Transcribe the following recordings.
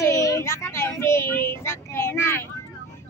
Xì rắc cái gì rắc cái này.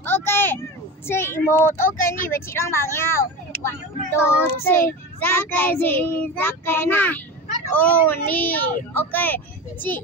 Ok Chị một ok nhìn với chị đang bảo nhau. Two three rắc cái gì rắc cái này. Ô ni Ok Chị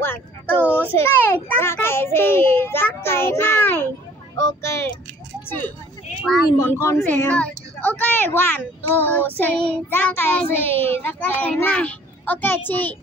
One two three rắc cái gì rắc cái này. Ok Chị nhìn bọn con xem. Ok one two three rắc cái gì rắc cái này Ok chị.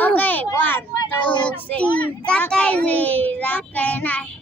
Ok one two three rắc cái gì? rắc cái này.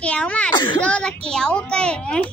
Kéo mà chỉ dơ ra kéo ok.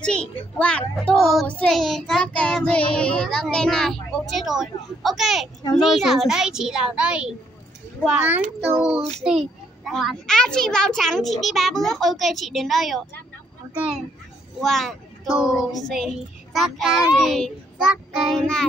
Chị one two three rắc cái gì? Rắc cái này. Ô chết rồi. Ok Ly là ở đây chị là ở đây. One two three à chị vào trắng chị đi ba bước. Ok chị đến đây rồi. Ok. One two three rắc cái gì? rắc cái này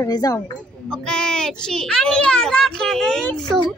tôi thấy rồng ok chị anh đi là ra cái súng.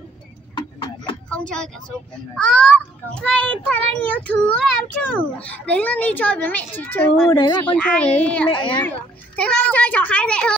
Không chơi cả súng. Ơ vậy thật là nhiều thứ em chứ. Đấy là đi chơi với mẹ chị chơi Ừ, đấy là con chơi với mẹ thế con chơi trò khai dễ hơn